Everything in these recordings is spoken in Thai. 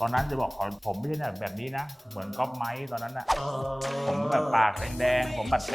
ตอนนั้นจะบอกเขาผมไม่ใช่แบบแบบนี้นะ เหมือนก๊อปไม้ตอนนั้นน่ะเออผมแบบปากแดงๆผมบัดเส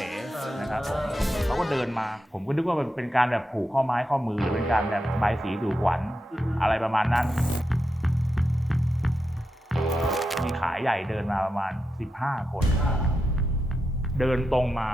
นะครับผมเขาก็เดินมา ผมก็นึกว่ามันเป็นการแบบผูกข้อไม้ข้อมือหรือเป็นการแบบใบายสีสู่ขวัญอะไรประมาณนั้น มีขายใหญ่เดินมาประมาณ 15 คน เดินตรงมา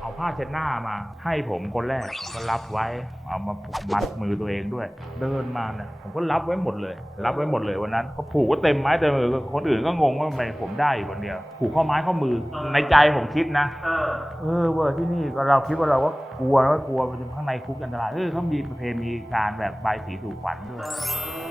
เอาผ้าเช็ดหน้ามา ให้ผมคนแรกก็รับไว้ เอามามัดมือตัวเองด้วย เดินมาเนี่ยผมก็รับไว้หมดเลย รับไว้หมดเลยวันนั้นก็ผูกก็เต็มไม้เต็มมือคนอื่นก็งงว่าทำไมผมได้อยู่คนเดียว ผูกข้อไม้ข้อมือในใจผมคิดนะอ่าเออเวอร์ที่นี่ก็เราคิดว่าเราก็ กลัวว่ากลัวมันจะข้างในคุกอันตรายเออเขามีประเพณีการแบบใบายสีสู่ขวัญด้วย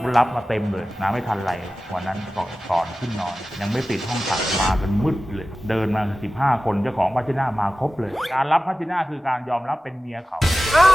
มันรับมาเต็มเลยน้ำไม่ทันไรวันนั้นก่อนก่อนขึ้นนอน ยังไม่ปิดห้องขังมากันมืดเลย เดินมาสิบห้าคนเจ้าของพัชนามาครบเลย การรับพัชนาคือการยอมรับเป็นเมียเขาเอ้า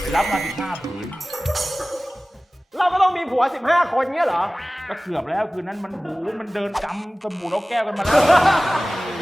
ไปรับมาสิบห้าผืนเราก็ต้องมีผัว 15 คนเงี้ยเหรอ ก็เกือบแล้วคืนนั้นมันหูมันเดินกำสบู่นกแก้วกันมาแล้ว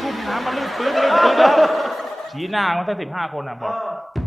ลูกน้ำมันลื่นปื้นลื่นปื้นแล้ว ชี้หน้ามันตั้งสิบห้าคนอะบอก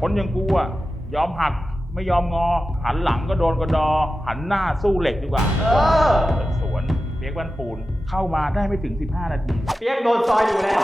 คนอย่างกูอะยอมหักไม่ยอมงอ หันหลังก็โดนกระดอ หันหน้าสู้เหล็กดีกว่าเออเดินสวนเปียกบ้านปูนเข้ามาได้ไม่ถึง 15 นาที เปียกโดนซอยอยู่แล้ว